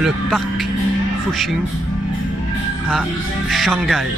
le parc Fuxing à Shanghai.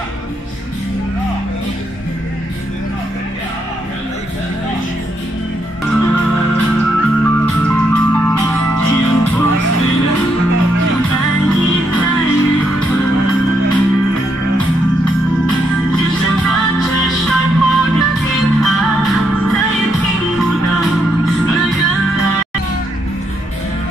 Yeah.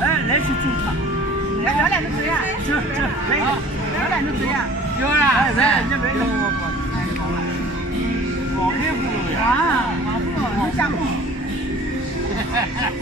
哎来去种菜来两两个谁呀行行可以。两两个谁呀幺二三幺五好开啊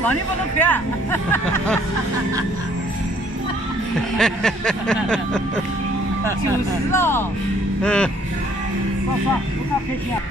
老人不能开啊哈哈哈哈哈哈哈哈九十哦嗯好好不怕开心啊。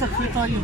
ça fait pas you.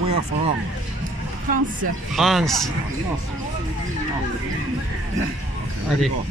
Where from? France. France. Allez. Quoi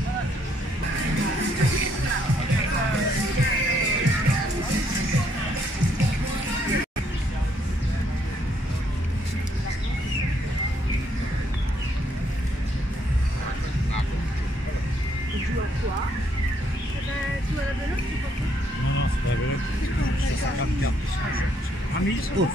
还没够，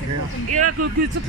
一个够够足。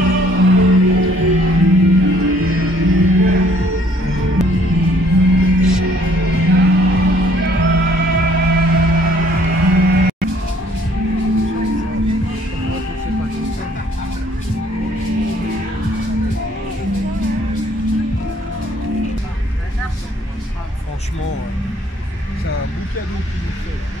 c'est un beau cadeau qu'il nous fait.